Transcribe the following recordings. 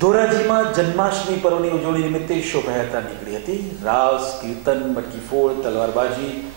ધોરાજીમાં જન્માષ્ટમી પર્વની ઉજવણી નિમિત્તે શોભાયાત્રા નીકળી હતી. રાસ, કીર્તન, મટકી ફોડ, તલવારબાજી,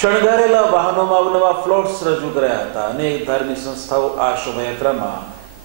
શણગારેલા વાહનોમાં અવનવા ફ્લોટ્સ રજૂ કર્યા હતા અનેક ધાર્મિક સંસ્થાઓ આ શોભાયાત્રામાં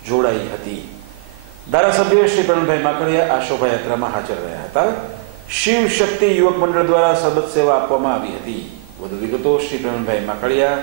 જોડાઈ હતી. ધારાસભ્ય શ્રી પ્રવીણભાઈ માકડિયા આ શોભાયાત્રામાં હાજર રહ્યા હતા. શિવ શક્તિ યુવક મંડળ દ્વારા સરબત સેવા આપવામાં આવી હતી. વધુ વિગતો શ્રી પ્રવીણભાઈ માકડિયા,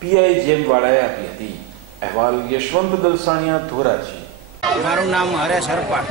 પીઆઈ જેમ વાળાએ આપી હતી. અહેવાલ યશવંત દલસાણિયા, ધોરાજી. મારું નામ હરેશ હરપા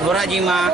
ધોરાજીમાં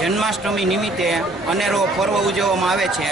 જન્માષ્ટમી નિમિત્તે અનેરો પર્વ ઉજવવામાં આવે છે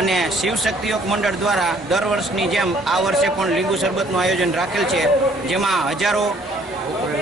અને શિવશક્તિયોગ મંડળ દ્વારા દર વર્ષની જેમ આ વર્ષે પણ લીંબુ શરબતનું આયોજન રાખેલ છે, જેમાં હજારો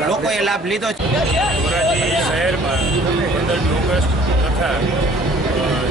લોકોએ લાભ લીધો છે. ધોરાજી શહેરમાં પંદર ઓગસ્ટ તથા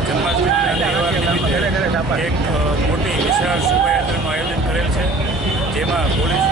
જન્માષ્ટમીના તહેવાર નિમિત્તે એક મોટી વિશાળ શોભાયાત્રાનું આયોજન કરેલ છે, જેમાં બંદોબસ્ત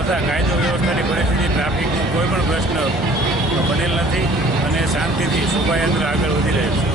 તથા કાયદો વ્યવસ્થાની પરિસ્થિતિ ટ્રાફિકનો કોઈ પણ પ્રશ્ન બનેલ નથી અને શાંતિથી શોભાયાત્રા આગળ વધી રહી છે.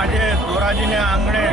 આજે ધોરાજીને આંગણે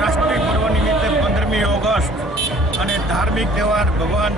રાષ્ટ્રીય પર્વ નિમિત્તે પંદરમી ઓગસ્ટ અને ધાર્મિક તહેવાર ભગવાન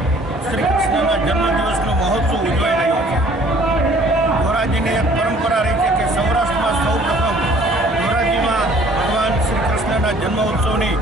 શ્રી કૃષ્ણના જન્મદિવસનો મહોત્સવ ઉજવાઈ રહ્યો છે. ધોરાજીની એક પરંપરા રહી છે કે સૌરાષ્ટ્રમાં સૌ પ્રથમ ધોરાજીમાં ભગવાન શ્રી કૃષ્ણના જન્મ ઉત્સવની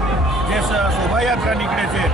જે શોભાયાત્રા નીકળે છે એ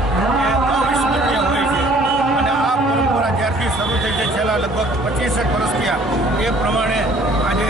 છેલ્લા લગભગ પચીસેક વર્ષ થયા. એ પ્રમાણે આજે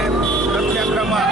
રથયાત્રામાં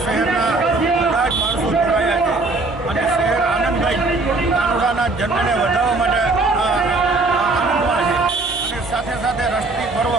શહેરના બધા જ માણસો જોડાયા છે. અને શહેર આનંદભાઈ કાનોડાના જન્મને વધારવા માટે આનંદમાં છે. અને સાથે સાથે રાષ્ટ્રીય પર્વ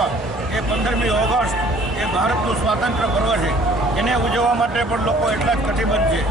એ પંદરમી ઓગસ્ટ એ ભારતનું સ્વાતંત્ર્ય પર્વ છે. એને ઉજવવા માટે પણ લોકો એટલા જ કટિબદ્ધ છે.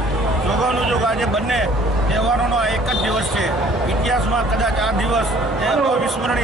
જોગાનું જોગ આજે બંને તહેવારોનો આ એક જ દિવસ છે. ઇતિહાસમાં કદાચ આ દિવસ એ અવિસ્મરણીય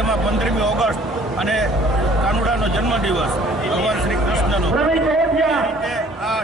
જેમાં પંદરમી ઓગસ્ટ અને કાનુડાનો જન્મદિવસ ભગવાન શ્રી કૃષ્ણનો. આ